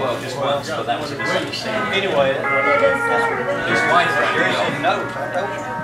well, just once, but that was a misunderstanding. Anyway, His wife, Gabrielle, no, I told you.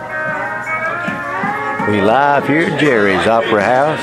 We live here at Jerry's Opry House.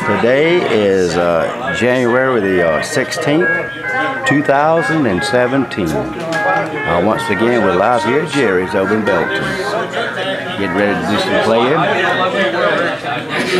Today is uh, January the uh, 16th, 2017. Uh, once again, we're live here at Jerry's over in Belton. Getting ready to do some playing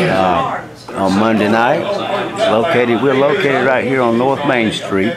uh, on Monday night. Located, we're located right here on North Main Street,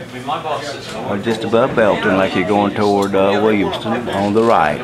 or just above Belton, like you're going toward uh, Williamston on the right.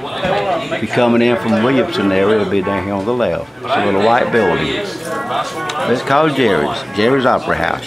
If you're coming in from Williamston area, it'll be down here on the left. It's a little white building. It's called Jerry's, Jerry's Opry House.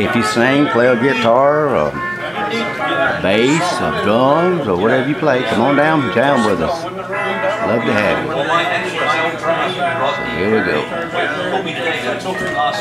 If you sing, play a guitar, or bass, or drums, or whatever you play, come on down and jam with us. Love to have you. Rodney, Here we go.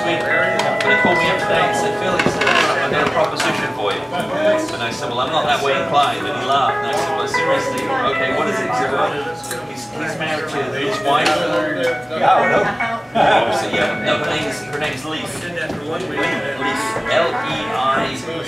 Called me today, I to him week, but he called me up today and said, Phil, I've got a proposition for you. And I said, well, I'm not that way inclined, and he laughed, and I said, well, seriously, okay, what is it? He said, well, he's, he's married to his wife. Obviously, yeah, no, her name's, her name's Leaf. Leaf, L-E-I-G-H-T.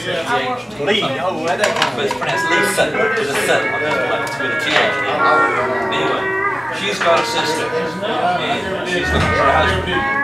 Lee, oh, where'd that come But it's pronounced Lisa, with a C, like with a G H. Anyway, she's got a sister, and she's looking for a husband.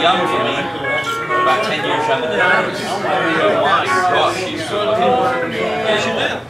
Young for me, about 10 years younger than me. Oh my gosh, she's good looking. Yeah, she lives.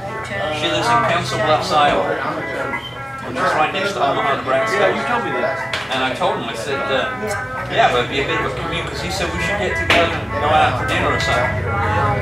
She lives in Council Bluffs, Iowa, which is right next to Omaha, Nebraska. You told me that. And I told him, I said, uh, yeah, but it'd be a bit of a commute, because he said we should get together and go out for dinner or something.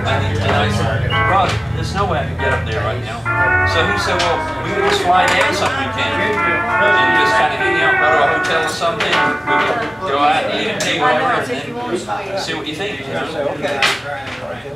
And, and I said, Rod, there's no way I can get up there right now. So he said, well, we could just fly down some weekend and just kind of go to a hotel or something. We could go out and eat and do whatever, and then see what you think. You know? Okay.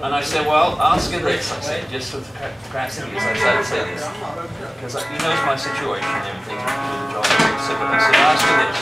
And I said, well, ask her this. I said, just with cracks in I said, I'd say this. Because he knows my situation and everything with the job. I said, I said, ask her this.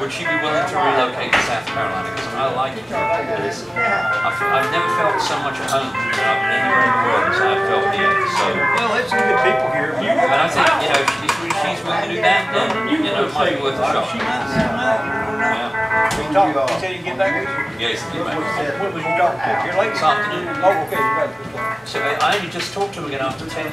Would she be willing to relocate to South Carolina? Because I like it. I've, I've never felt so much at home you know, anywhere in the world as I've felt here. So, Well, it's some good people here. And I think, you know, if she- she's willing to do that, then, you know, it might be worth a shot. she might, she might. Yeah. We talked, you said you get back with you? Yes, get back. When was you talking to? Here late? This afternoon. Oh, okay, you got it. So I I only just talked to him again after 10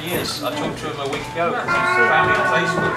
years. I talked to him a week ago because he found me on Facebook.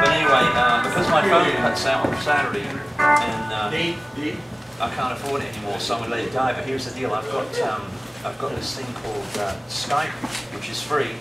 But anyway, uh, because my phone cuts out on Saturday and uh, I can't afford it anymore, so I'm going to let it die. But here's the deal: I've got um, I've got this thing called uh, Skype, which is free,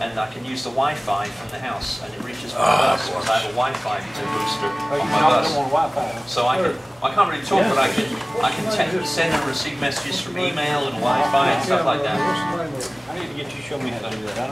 and I can use the Wi-Fi from the house, and it reaches my ah, bus because I have a Wi-Fi booster Oh, on you my knocked bus. on Wi-Fi. So I can, I can't really talk, but I can, I can te- send and receive messages from email and Wi-Fi and stuff like that. I need to get you to show me how to do that.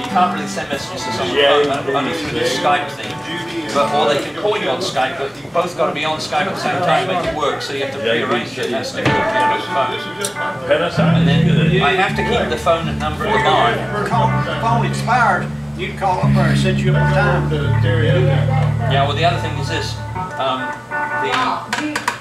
I don't. But you can't really send messages to someone phone, only through the Skype thing. But, or they can call you on Skype, but you both got to be on Skype at the same time to make it work, so you have to rearrange it, that's difficult to do with phones. And then I have to keep the phone number of the barn. Phone expired, you'd call up there and set you up a time. Yeah, well, the other thing is this, um,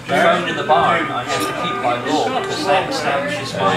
the phone in the barn, I have to keep by law, because that establishes my,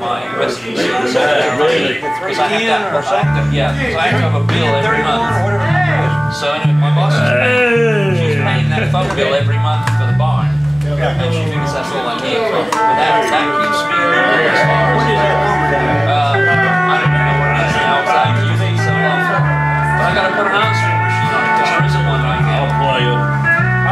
my residency in the Because I have that, I have to, yeah, because I have to have a bill every month. So anyway, my boss is paying, she's paying that phone bill every month for the barn, and she thinks that's all I need. But that, that keeps me moving as far as, uh, I don't know what it is now, because I haven't it so long. But I gotta put an answering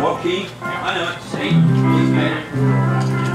What key? I know it. See?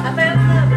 I'm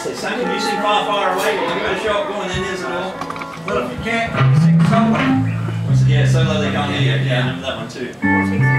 say, can you seem far, far away. Well, you better show up going in this door. Well, if you can't, sing said, Yeah, so low they can't hear you. Yeah, I remember that one too.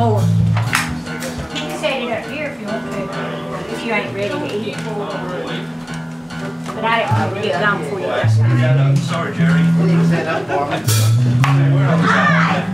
more. You can set it up here if you want to, if you ain't ready to eat it. But I didn't get done for you last night. Sorry, Jerry. Hi!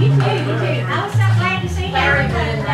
You. I was so glad to see Harry.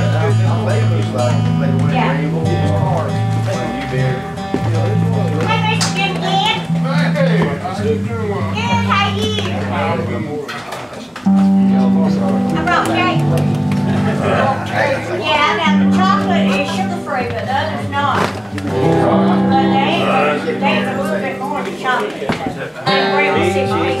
chocolate. Uh, brown, see mine.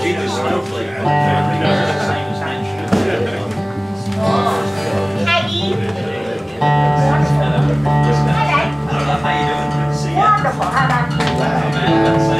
Peggy. Wonderful. How about you?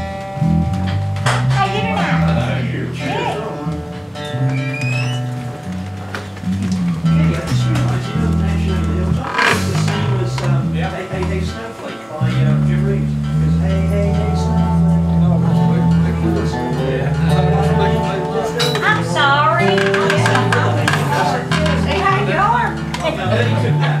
Thank you.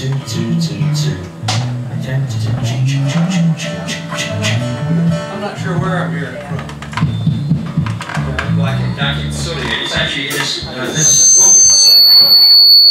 I'm not sure where I'm hearing it from. Like in 1978, it's actually this, uh, this.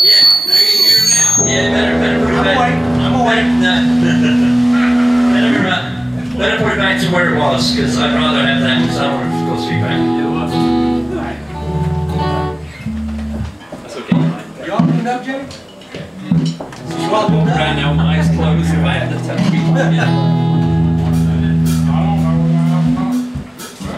Yeah, I can hear now. Yeah, better, better put it back. I'm away. I'm awake. Better, uh, better put it back to where it was, because I'd rather have that, because I don't want to go speak back. Yeah, well. That's okay. You all cleaned up, Jimmy? Well, right now, my eyes closed, if I had to touch people, yeah.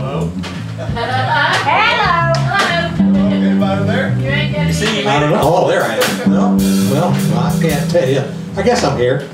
Hello? a I don't know. Oh, there I am. No, well, I can't tell you. I guess I'm here.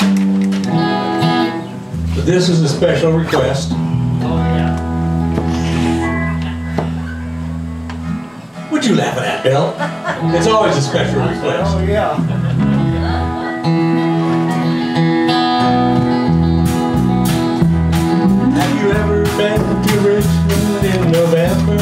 But this is a special request. Oh, yeah. What you laughing at, Bill? It's always a special request. Oh, yeah. Have you ever been to Richmond in November?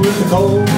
With the cold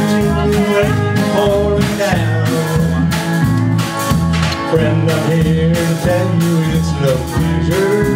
Friend, I'm here to tell you it's no pleasure.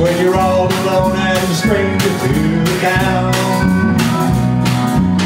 When you're all alone and a stranger to the town.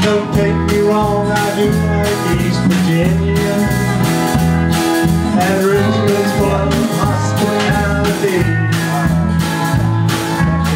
Don't take me wrong, I do like East Virginia. And Richmond's full of hospitality.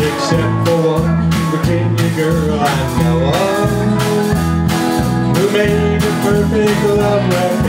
Except for one Virginia girl I know of Who made a perfect love wreck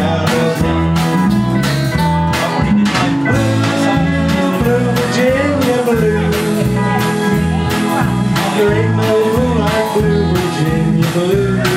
rainbow like blue Virginia blue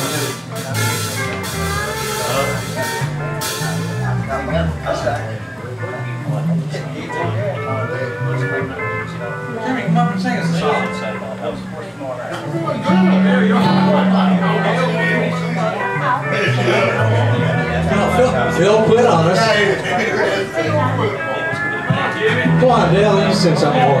sent something for.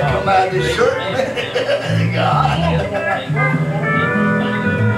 Come out this shirt. God.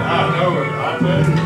I know it. I bet. it.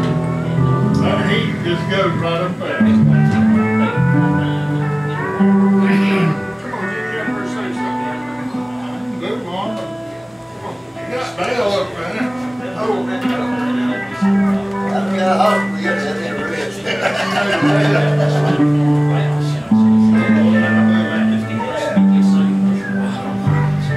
Underneath just goes right up there.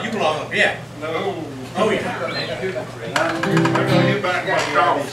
No, you belong up here. No, Oh, yeah. I'm gonna get back my dog.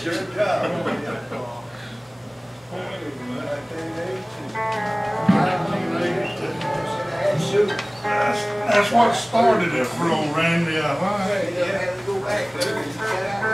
That's, that's what started it for old Randy, I think. Bill,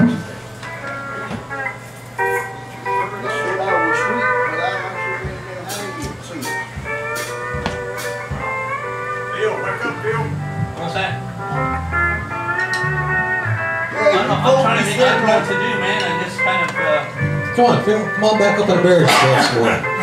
I'm, I'm trying to think, I what to do, man. I just kind of, uh. Come on, Phil. Come on back up to the bear stuff for it.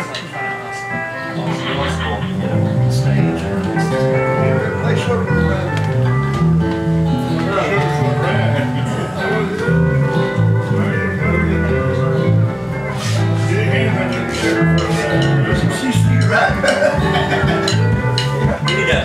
We need to,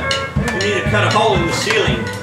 we need to cut a hole in the ceiling.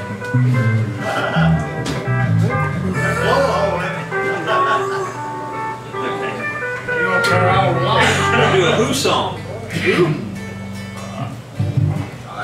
Do a Who song.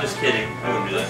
Just kidding. I wouldn't do that.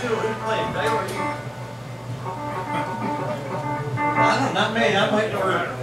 I don't, not me, I'm waiting for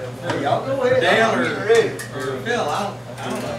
Y'all go ahead. Dale I'm or- getting ready. or Phil, I don't, I don't know.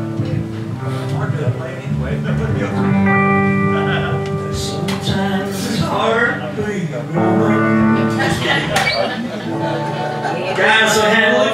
Hard to play anyway. Sometimes it's hard being a woman guys are handling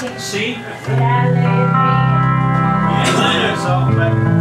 C. but I let A minor.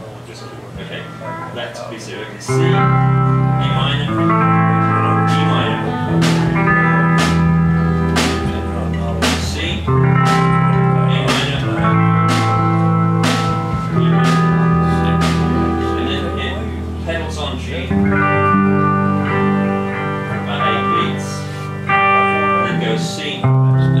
Then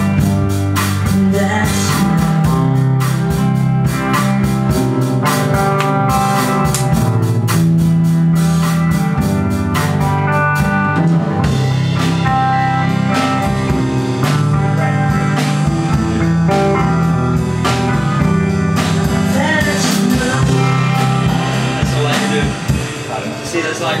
like,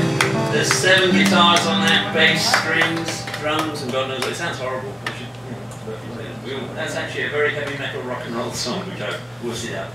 there's seven guitars on that, bass, strings, drums, and God knows, it sounds horrible. I should, you know, but we'll- That's actually a very heavy metal rock and roll song, which I see out.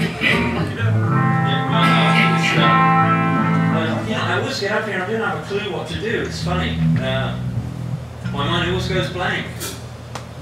Yeah, I think it's, yeah, I always get up here, I don't have a clue what to do. It's funny. Uh, my mind always goes blank.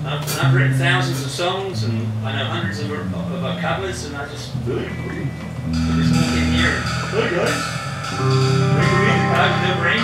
I've, and I've written thousands of songs and I know hundreds of, of, of covers and I just, I just walk in here. Hey guys. Ring ring, how's the ring?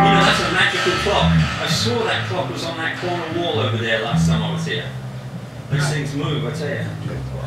You know, that's a magical clock. I saw that clock was on that corner wall over there last time I was here. Those things move, I tell you.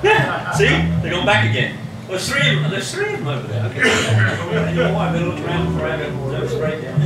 Yeah, see? They're gone back again. There's three of them, there's three of them over there. Okay. you know why? I've been looking around before I have a nose.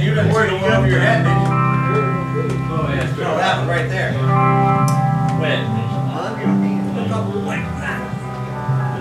You didn't worry to over your head, did you? Oh, yeah. No, that one right there. Where?